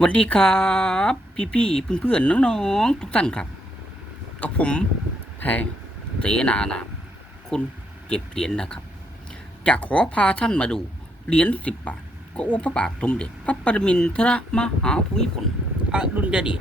สวัสดีครับ พี่ๆเพื่อนๆน้องๆทุกท่านครับกับผมแพงเสนานามคุณเก็บเหรียญนะครับ จะขอพาท่านมาดูเหรียญสิบบาท ก็โอ้พระบาทสมเด็จ พระปรมินทรมหาภูมิพลอดุลยเดช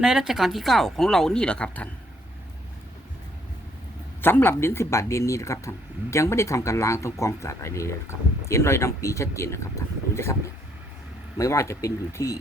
ในรัชกาลที่เก้าของเรานี่แหละครับท่านสำหรับเหรียญสิบบาทเหรียญนี้นะครับท่านยังไม่ได้ทำการล้างทำความสะอาดอะไรเลยนะครับเห็นรอยดำปีชัดเจนนะครับท่านดูสิครับเนี่ยไม่ว่าจะเป็นอยู่ที่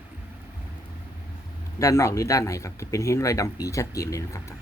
ด้านนอกหรือด้านในครับจะเป็นเห็นรอยดำปีชัดเจนเลยนะครับท่าน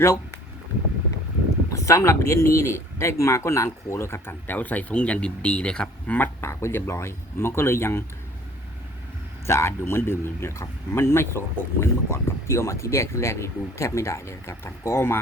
แล้วสำหรับเหรียญนี้เนี่ยได้มาก็นานโขแล้วครับท่านแต่ว่าใส่ถุงอย่างดิบดีเลยครับ มัดปากไว้เรียบร้อย มันก็เลยยังสะอาดอยู่เหมือนเดิมอยู่นะครับ มันไม่สกปรกเหมือนเมื่อก่อนครับที่เอามาที่แรกที่แรกนี่ดูแทบไม่ได้เลยครับท่านก็เอามา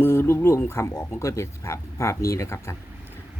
มือรวบๆคำออกมันก็เป็นภาพภาพนี้นะครับท่าน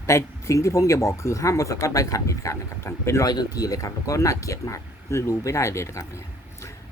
แต่สิ่งที่ผมจะบอกคือห้ามเอาสกอตใบขัดเด็ดขาดนะครับท่านเป็นรอยทันทีเลยครับ แล้วก็น่าเกลียดมาก รู้ไม่ได้เลยนะครับเนี่ย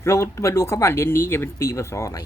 เรามาดูครับว่าเหรียญนี้จะเป็นปีพศอะไร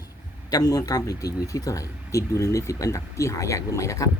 จำนวนการผลิตจะอยู่ที่เท่าไหร่ติดอยู่หนึ่งในสิบอันดับที่หายากหรือไม่นะครับ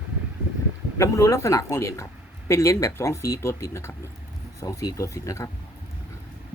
เรามาดูลักษณะของเหรียญครับ เป็นเหรียญแบบสองสีตัวติดนะครับสองสีตัวติดนะครับ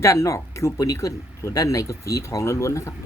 ด้านนอกคิวปนิเกิลส่วนด้านในก็สีทองล้วนๆนะครับ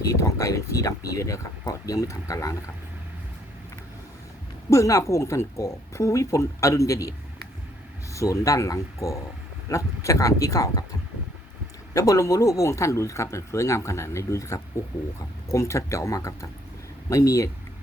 สีทองกลายเป็นสีดำปีไปแล้วครับเพราะยังไม่ทำการล้างนะครับ เบื้องหน้าพระองค์ท่านก่อภูวิพลอดุลยเดชส่วนด้านหลังก่อ รัชกาลที่เก้าครับท่านแล้วบรมรูปพระองค์ท่านดูสิครับสวยงามขนาดไหนดูสิครับโอ้โหครับ คมชัดเจ๋อมากครับท่านไม่มี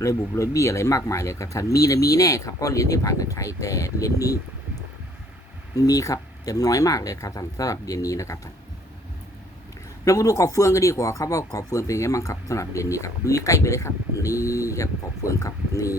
ระบุระเบี้อะไรมากมายเลยครับท่านมีนะมีแน่ครับก็เหรียญที่ผ่านการใช้แต่เหรียญนี้ มีครับแต่น้อยมากเลยครับท่านสำหรับเหรียญนี้นะครับท่านเรามาดูขอบเฟืองก็ดีกว่าครับว่าขอบเฟืองเป็นไงบ้างครับสำหรับเหรียญนี้ครับดูใกล้ไปเลยครับ นี่ครับขอบเฟืองครับนี่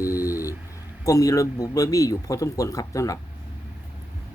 ก็มีระบุระเบี้อยู่พอสมควรครับสำหรับ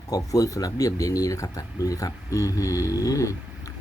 ขอบเฟืองสลับเรียบเหรียญนี้นะครับท่านดูสิครับ อือหือ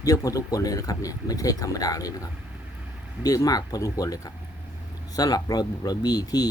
เยอะพอสมควรเลยนะครับเนี่ยไม่ใช่ธรรมดาเลยนะครับ เยอะมากพอสมควรเลยครับสลับรอยบุบรอยบี้ที่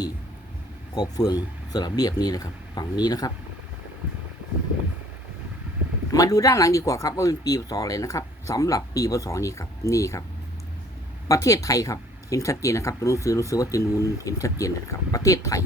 ขอบเฟืองสลับเรียบนี้นะครับ ฝั่งนี้นะครับ มาดูด้านหลังดีกว่าครับ ว่าเป็นปีพศอะไรนะครับสำหรับปีพศนี้ครับ นี่ครับ ประเทศไทยครับ เห็นชัดเจนนะครับตัวหนังสือรู้สึกว่าจะนูนเห็นชัดเจนนะครับ ประเทศไทย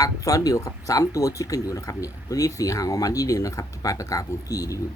อักษรเดียวครับสามตัวชิดกันอยู่นะครับเนี่ยตัวนี้สีห่างออกมาที่หนึ่งนะครับที่ปลายปากกาของจีนี่อยู่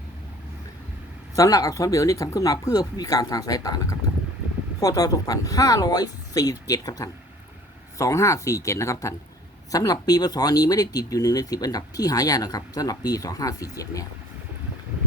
สำหรับอักษรเบรลนี่ทำขึ้นมาเพื่อผู้พิการทางสายตานะครับท่านพศ2547ครับท่าน2547นะครับท่านสำหรับปีพศนี้ไม่ได้ติดอยู่หนึ่งในสิบอันดับที่หายากนะครับสำหรับปี2547เจ็ดเนี่ย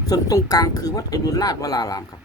ส่วนตรงกลางคือวัดอรุณราชวรารามครับ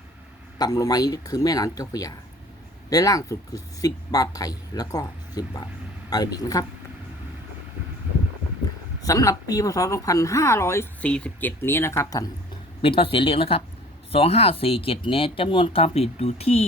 ต่ำลงมานี้คือแม่น้ำเจ้าพระยาและล่างสุดคือ10บบาทไทยแล้วก็10บาทอาราบิกนะครับ สำหรับปีพศ 2547 นี้นะครับท่านเป็นภาษีเรียกนะครับสองห้าสี่เนี่ยจำนวนการผลิตอยู่ที่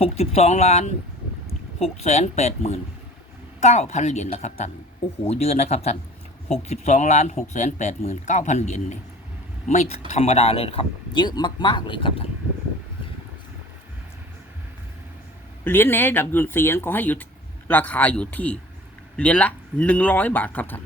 หกสิบสองล้านหกแสนแปดหมื่นเหรียญนะครับท่านโอ้โหเยอะนะครับท่านหกสิบสองล้านหกแสนแปดหมื่นเก้าพันเหรียญเนี่ยไม่ธรรมดาเลยครับ เยอะมาก ๆ เลยครับท่านเหรียญในระดับยูนเซียนก็ให้อยู่ราคาอยู่ที่เหรียญละหนึ่งร้อยบาทครับท่าน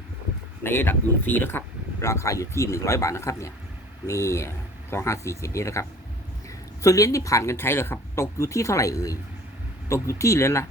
ในระดับยูนซีนะครับ ราคาอยู่ที่หนึ่งร้อยบาทนะครับ เนี่ยนี่สองห้าสี่เจ็ดนี้นะครับ ส่วนเหรียญที่ผ่านกันใช้เลยครับ ตกอยู่ที่เท่าไหร่เอ่ย ตกอยู่ที่เหรียญละ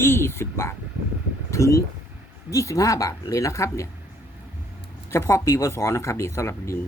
ยี่สิบบาท ถึงยี่สิบห้าบาทเลยนะครับ เนี่ย เฉพาะปีพศนะครับนี่สำหรับดิน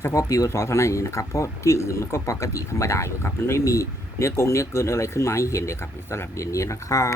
เฉพาะปีพศเท่านั้นเองนะครับ เพราะที่อื่นมันก็ปกติธรรมดาอยู่ครับ มันไม่มีเนื้อกงเนื้อเกินอะไรขึ้นมาให้เห็นเลยครับสำหรับเหรียญนี้นะครั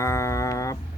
บ